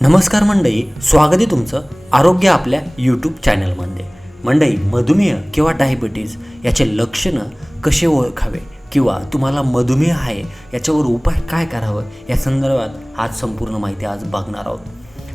नमस्कार मंडळी स्वागत आहे तुमचं आरोग्य आपल्या यूट्यूब चॅनलमध्ये मंडळी मधुमेह किंवा डायबिटीज याचे लक्षणं कसे ओळखावे किंवा तुम्हाला मधुमेह आहे याच्यावर उपाय काय करावं या संदर्भात आज संपूर्ण माहिती आज बघणार आहोत.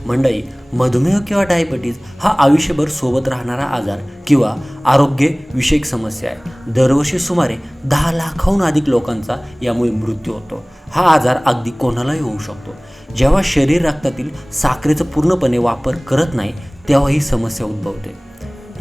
मंडळी मधुमेह किंवा डायबिटीज हा आयुष्यभर सोबत राहणारा आजार किंवा आरोग्यविषयक समस्या आहे. दरवर्षी सुमारे दहा लाखाहून अधिक लोकांचा यामुळे मृत्यू होतो. हा आजार अगदी कोणालाही होऊ शकतो. जेव्हा शरीर रक्तातील साखरेचा पूर्णपणे वापर करत नाही तेव्हा ही समस्या उद्भवते.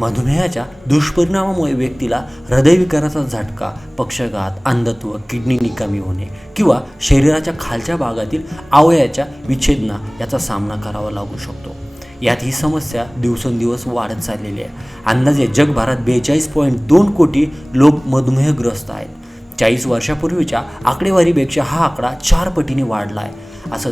मधुमेहाच्या दुष्परिणामामुळे व्यक्तीला हृदयविकाराचा झटका पक्षघात अंधत्व किडनी निकामी होणे किंवा शरीराच्या खालच्या भागातील अवयाच्या विच्छेदना याचा सामना करावा लागू शकतो. यात ही समस्या दिवसेंदिवस वाढत चाललेली आहे. अंदाजे जगभरात बेचाळीस पॉईंट दोन कोटी लोक मधुमेहग्रस्त आहेत. चाळीस वर्षापूर्वीच्या आकडेवारीपेक्षा हा आकडा चार पटीने वाढला आहे असं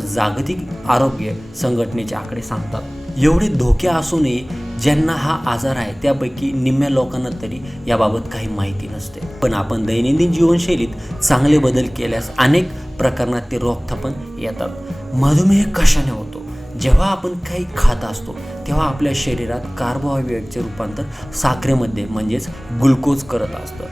जागतिक आरोग्य संघटनेचे आकडे सांगतात. एवढे धोके असूनही ज्यांना हा आजार आहे त्यापैकी निम्म्या लोकांना तरी याबाबत काही माहिती नसते. पण आपण दैनंदिन जीवनशैलीत चांगले बदल केल्यास अनेक प्रकरणात ते रोखता येतात. मधुमेह कशाने होतो? जेव्हा आपण काही खात असतो तेव्हा आपल्या शरीरात कार्बोहायड्रेटचे रूपांतर साखरेमध्ये म्हणजेच ग्लुकोज करत असतं.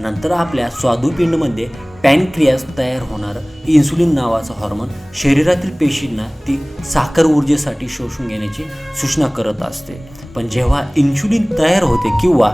नंतर आपल्या स्वादुपिंडमध्ये पॅनक्रियास तयार होणारं इन्सुलिन नावाचं हॉर्मोन शरीरातील पेशींना ती साखर ऊर्जेसाठी शोषून घेण्याची सूचना करत असते. पण जेव्हा इन्सुलिन तयार होते किंवा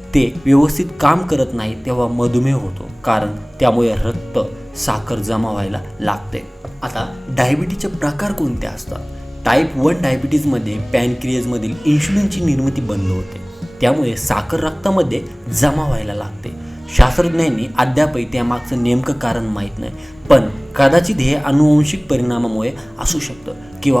ते व्यवस्थित काम करत नाही तेव्हा मधुमेह होतो कारण त्यामुळे रक्त साखर जमा व्हायला लागते. आता डायबिटीचे प्रकार कोणते असतात? टाईप वन डायबिटीजमध्ये पॅनक्रियजमधील इन्शुलिनची निर्मिती बंद होते. त्यामुळे साखर रक्तामध्ये जमा व्हायला लागते. शास्त्रज्ञांनी अद्यापही त्यामागचं नेमकं कारण माहीत नाही. पण कदाचित हे अनुवंशिक परिणामामुळे असू शकतं किंवा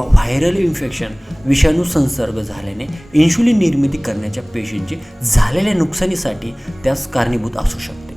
व्हायरल इन्फेक्शन विषाणू संसर्ग झाल्याने इन्शुलिन निर्मिती करण्याच्या पेशींची झालेल्या नुकसानीसाठी त्यास कारणीभूत असू शकते.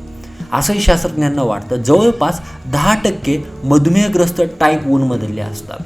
असंही शास्त्रज्ञांना वाटतं जवळपास दहा टक्के मधुमेहग्रस्त टाईप वनमधले असतात.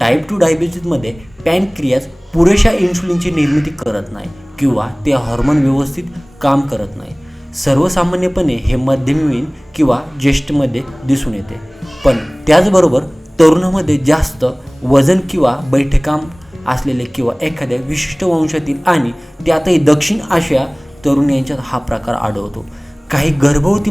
टाईप टू डायबिटीजमध्ये पॅनक्रियाज पुरेशा इन्सुलिनची निर्मिती करत नाही किंवा ते हॉर्मोन व्यवस्थित काम करत नाही. सर्वसामान्यपणे हे मध्यमवीन किंवा ज्येष्ठमध्ये दिसून येते. पण त्याचबरोबर तरुणामध्ये जास्त वजन किंवा बैठकाम असलेले किंवा एखाद्या विशिष्ट वंशातील आणि त्यातही दक्षिण आशिया तरुण यांच्यात हा प्रकार आढळतो. काही गर्भवती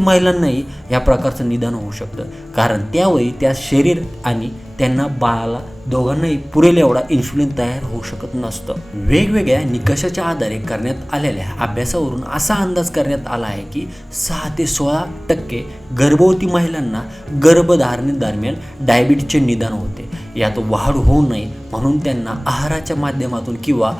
महिलांनाही या प्रकारचं निदान होऊ शकतं. कारण त्यावेळी त्या शरीर आणि त्यांना बाळाला दोघांनाही पुरेल एवढा इन्शुलिन तयार होऊ शकत नसतं. वेगवेगळ्या निकषाच्या आधारे करण्यात आलेल्या अभ्यासावरून असा अंदाज करण्यात आला आहे की सहा ते सोळा टक्के गर्भवती महिलांना गर्भधारणेदरम्यान डायबिटीजचे निदान होते. यात वाढ होऊ नये म्हणून त्यांना आहाराच्या माध्यमातून किंवा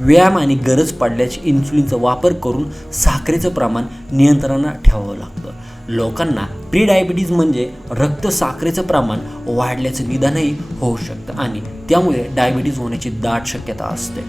व्यायाम आणि गरज पडल्याची इन्सुलिनचा वापर करून साखरेचं प्रमाण नियंत्रणात ठेवावं लागतं. लोकांना प्री डायबिटीज म्हणजे रक्त साखरेचं प्रमाण वाढल्याचं निदानही होऊ शकतं आणि त्यामुळे डायबिटीज होण्याची दाट शक्यता असते.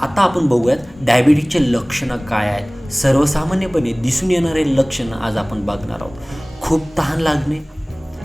आता आपण बघूयात डायबिटीजचे लक्षणं काय आहेत. सर्वसामान्यपणे दिसून येणारे लक्षणं आज आपण बघणार आहोत. खूप तहान लागणे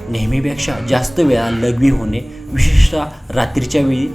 नेहमीपेक्षा जास्त वेळा लघवी होणे विशेषतः रात्रीच्या वेळी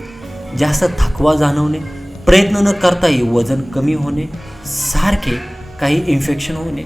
जास्त थकवा जाणवणे प्रयत्न न करताही वजन कमी होणे सारखे काही इन्फेक्शन होणे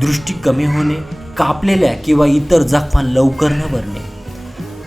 दृष्टी कमी होणे कापलेल्या किंवा इतर जखमा लवकर न भरणे.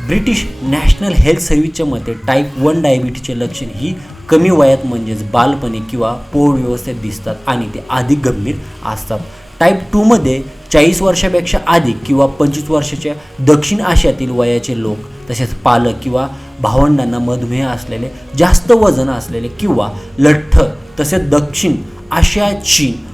ब्रिटिश नॅशनल हेल्थ सर्व्हिसच्या मते टाईप वन डायबिटीचे लक्षण ही कमी वयात म्हणजेच बालपणी किंवा पोळ व्यवस्थेत दिसतात आणि ते अधिक गंभीर असतात. टाईप टूमध्ये चाळीस वर्षापेक्षा अधिक किंवा पंचवीस वर्षाच्या दक्षिण आशियातील वयाचे लोक तसेच पालक किंवा भावंडांना मधुमेह असलेले जास्त वजन असलेले किंवा लठ्ठ तसेच दक्षिण आशिया चीन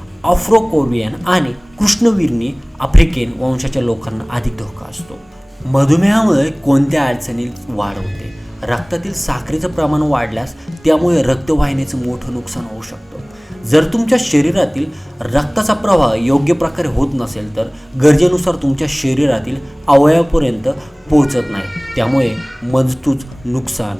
आफ्रोकोरियन आणि कृष्णवीरने आफ्रिकेन वंशाच्या लोकांना अधिक धोका असतो. मधुमेहामुळे कोणत्या अडचणी वाढ होते? रक्तातील साखरेचं प्रमाण वाढल्यास त्यामुळे रक्तवाहिनीचं मोठं नुकसान होऊ शकतं. जर तुमच्या शरीरातील रक्ताचा प्रवाह योग्य प्रकारे होत नसेल तर गरजेनुसार तुमच्या शरीरातील अवयवापर्यंत पोहोचत नाही. त्यामुळे मजतूच नुकसान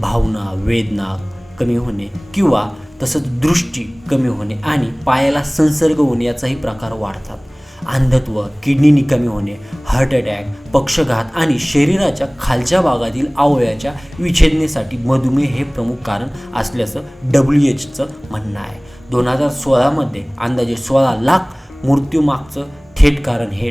भावना वेदना कमी होणे किंवा तसंच दृष्टी कमी होणे आणि पायाला संसर्ग होणे याचाही प्रकार वाढतात. अंधत्व किडनी निकामी होणे हार्ट अटॅक पक्षघात आणि शरीराच्या खालच्या भागातील आवयाच्या विच्छेदनेसाठी मधुमेह हे प्रमुख कारण असल्याचं डब्ल्यू एचचं म्हणणं आहे. दोन हजार सोळामध्ये अंदाजे सोळा लाख मृत्यूमागचं थेट कारण हे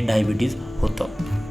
डायबिटीज होतं.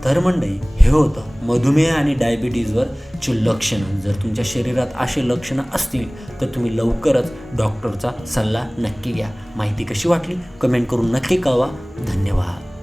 तर मंडळी हे होतं मधुमेह आणि डायबिटीजवर ची लक्षणं जर तुमच्या शरीरात असे लक्षणं असतील तर तुम्ही लवकरच डॉक्टरचा सल्ला नक्की घ्या. माहिती कशी वाटली? कमेंट करून नक्की कळवा. धन्यवाद.